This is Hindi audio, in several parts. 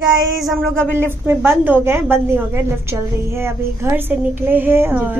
गाइस हम लोग अभी लिफ्ट में बंद हो गए बंद नहीं हो गए लिफ्ट चल रही है। अभी घर से निकले हैं और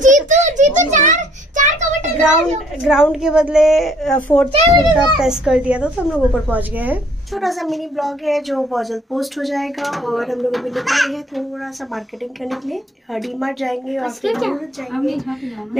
जीतू जीतू चार चार कमेंट ग्राउंड ग्राउंड के बदले फोर्थ का प्रेस कर दिया था तो हम लोग ऊपर पहुँच गए हैं। छोटा सा मिनी ब्लॉग है जो बहुत जल्द पोस्ट हो जाएगा और हम लोग अभी निकले हैं थोड़ा सा मार्केटिंग करने के लिए। डी मार्ट जाएँगे और फिर जाएँगे।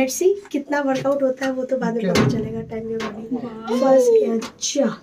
लेट्स सी कितना वर्कआउट होता है वो तो बाद में पता चलेगा टाइम के अच्छा।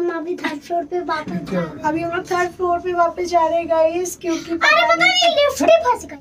हम अभी थर्ड फ्लोर पे वापस जा रहे हैं। अभी हम लोग थर्ड फ्लोर पे वापस जा रहे हैं गाइस क्योंकि अरे पता नहीं लिफ्ट ही फंस गई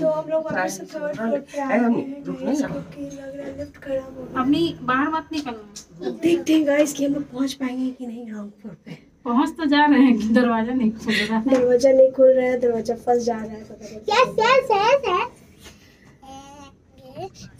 तो हम लोग वापस से थर्ड फ्लोर पे आ गए हैं क्योंकि लग रहा है लिफ्ट खराब हो अपनी बाहर मत निकलना। देखते हैं गाइस कि हम लोग पहुँच पाएँगे कि नहीं ग्राउंड फ्लोर पे। पहुँच तो जा रहे हैं कि दरवाज़ा नहीं खुल रहा है। दरवाज़ा नहीं खुल रहा है दरवाज़ा फंस जा रहा है पता नहीं। Yes yes yes yes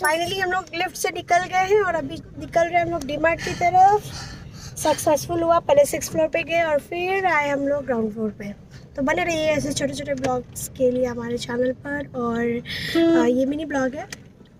finally हम लोग लिफ्ट से निकल गए हैं और अभी निकल रहे हैं हम लोग डीमार्ट की तरफ़। सक्सेसफुल हुआ पहले सिक्स फ्लोर पे गए और फिर आए हम लोग ग्राउंड फ्लोर पे। तो बने रहिए ऐसे छोटे छोटे ब्लॉग्स के लिए हमारे चैनल पर और आ, ये मिनी ब्लॉग है।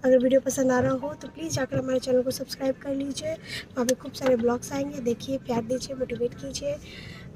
अगर वीडियो पसंद आ रहा हो तो प्लीज़ जाकर हमारे चैनल को सब्सक्राइब कर लीजिए। वहाँ पे खूब सारे ब्लॉग्स आएँगे देखिए प्यार दीजिए मोटिवेट कीजिए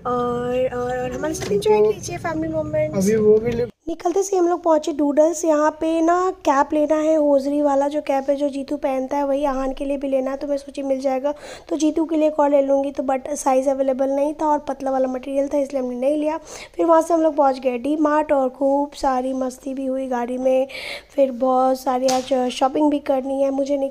और और, और हमारे साथ इंजॉय कीजिए फैमिली मोमेंट्स अभी वो भी निकलते से हम लोग पहुँचे डूडल्स। यहाँ पे ना कैप लेना है, होजरी वाला जो कैप है, जो जीतू पहनता है, वही आहान के लिए भी लेना है तो मैं सोची मिल जाएगा। तो जीतू के लिए एक और ले लूँगी तो बट साइज़ अवेलेबल नहीं था और पतला वाला मटेरियल था, इसलिए हमने नहीं लिया। फिर वहाँ से हम लोग पहुँच गए डी मार्ट और खूब सारी मस्ती भी हुई गाड़ी में। फिर बहुत सारी आज शॉपिंग भी करनी है, मुझे नहीं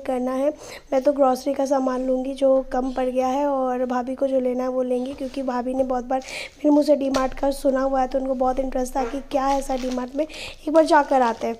करना है। मैं तो ग्रॉसरी का सामान लूँगी, जो कम पड़ गया है, और भाभी को जो लेना है वो लेंगी, क्योंकि भाभी ने बहुत बार फिर मुझसे डी मार्ट का सुना हुआ है तो उनको बहुत इंटरेस्ट था कि क्या ऐसा डी मार्ट में, एक बार जाकर आते हैं।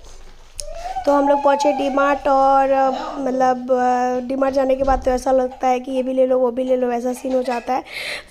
तो हम लोग पहुँचे डी मार्ट और मतलब डी मार्ट जाने के बाद तो ऐसा लगता है कि ये भी ले लो, वो भी ले लो ऐसा सीन हो जाता है।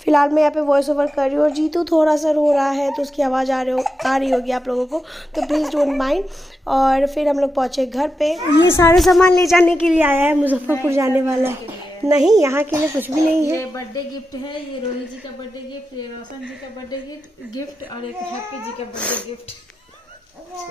फ़िलहाल मैं यहाँ पे वॉइस ओवर कर रही हूँ और जीतू थोड़ा सा रो रहा है तो उसकी आवाज़ आ रही हो, आ रही होगी आप लोगों को। तो प्लीज़ डोंट माइंड और फिर हम लोग पहुँचे घर पे। ये सारे सामान ले जाने के लिए आया है, मुजफ्फरपुर जाने वाला। है नहीं, यहाँ के लिए कुछ भी नहीं है। बर्थडे गिफ्ट है, ये रोहित जी का बर्थडे गिफ्ट ये रोशन जी का बर्थडे गिफ्ट और एक हैप्पी जी का बर्थडे गिफ्ट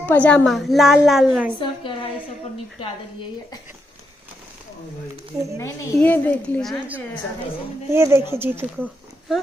पजामा लाल लाल रंग। सब सब पर निपटा ये नहीं नहीं ये देख लीजिए। ये देखिए जीतू को हाँ?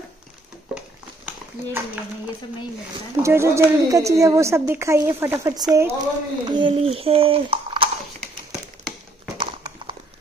ये लिए हैं ये सब नहीं मिलता जो जो ज़रूरी का चीज़ है वो सब दिखाइए फटाफट से। ये ली है।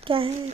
क्या है?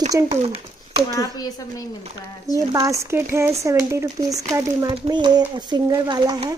Kitchen tool. वहाँ पे ये सब नहीं मिलता है ये बास्केट है सेवेंटी रुपीज़ का डिमांड में ये फिंगर वाला है।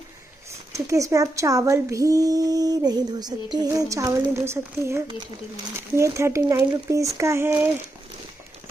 क्योंकि इसमें आप चावल भी नहीं धो सकती हैं चावल नहीं धो सकती हैं। ये ये थर्टी नाइन रुपीज़ का है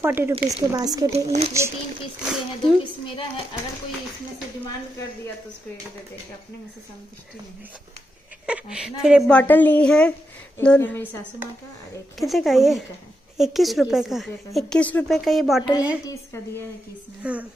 फोर्टी रुपीज़ के बास्केट है ईच तीन पीस लिए हैं दो पीस मेरा है। अगर कोई इसमें से डिमांड कर दिया तो उसको एक दे देंगे अपने में से संतुष्टि नहीं फिर एक बॉटल ली है एक दो मेरी सासू माँ का और एक कितने का ये? इक्कीस रुपए का। इक्कीस रुपए का ये बॉटल है है। हाँ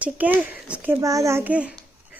ठीक है उसके बाद आगे।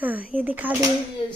हाँ ये दिखा दिए। ये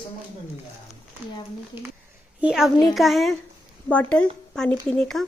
आपने के लिए। ये अवनी का है बॉटल पानी पीने का।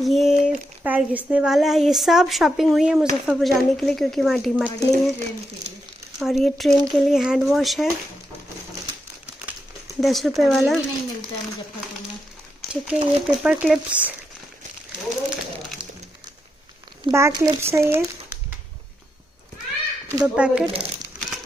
ये पैर घिसने वाला है। ये सब शॉपिंग हुई है मुजफ्फरपुर जाने के लिए क्योंकि वहाँ डी मार्ट नहीं है। और ये ट्रेन के लिए हैंड वॉश है। दस रुपए वाला। ये भी नहीं मिलता है मुजफ्फरपुर में। ठीक है ये पेपर क्लिप्स। बैक क्लिप्स है ये। दो पैकेट।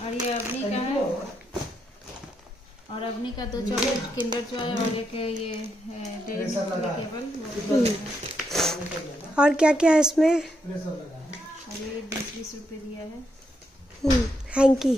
और ये अवनी का है। और अवनी का दो चॉकलेट किंडर जॉय और एक है ये है केबल और क्या क्या है। इसमें? और ये बीस बीस रुपए दिया है। हम्म, हैंकी।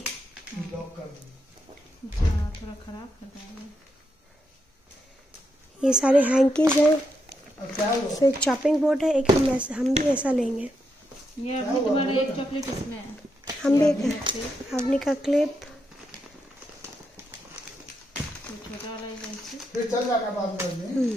थोड़ा खराब कर रहा है। ये सारे हैंकीज हैं। फिर चॉपिंग बोर्ड है एक हम ऐसा हम भी ऐसा लेंगे। ये अभी तुम्हारा एक चॉकलेट इसमें है। हम भी हमने का क्लिप तो छोटा वाला इलायची फिर चल जाएगा बाद में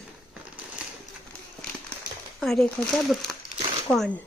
और एक हो गया कॉर्न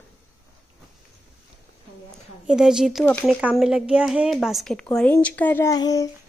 इधर जीतू अपने काम में लग गया है बास्केट को अरेंज कर रहा है।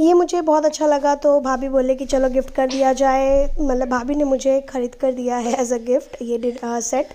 ये मुझे बहुत अच्छा लगा तो भाभी बोले कि चलो गिफ्ट कर दिया जाए। मतलब भाभी ने मुझे ख़रीद कर दिया है एज अ गिफ्ट ये सेट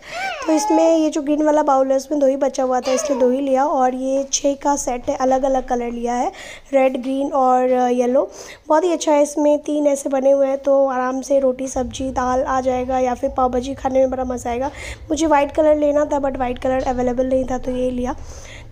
तो इसमें ये जो ग्रीन वाला बाउल है, उसमें दो ही बचा हुआ था इसलिए दो ही लिया, और ये छः का सेट है अलग अलग कलर लिया है रेड ग्रीन और येलो बहुत ही अच्छा है इसमें, तीन ऐसे बने हुए हैं तो आराम से रोटी, सब्ज़ी, दाल आ जाएगा, या फिर पाव भाजी खाने में बड़ा मज़ा आएगा। मुझे वाइट कलर लेना था बट वाइट कलर अवेलेबल नहीं था तो ये लिया।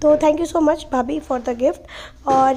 तो थैंक यू सो मच भाभी फॉर द गिफ्ट और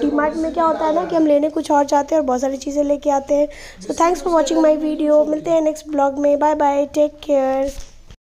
डी मार्ट में क्या होता है ना कि हम लेने कुछ और जाते हैं और बहुत सारी चीज़ें लेके आते हैं. So thanks for watching my video मिलते हैं नेक्स्ट ब्लॉग में. Bye bye take care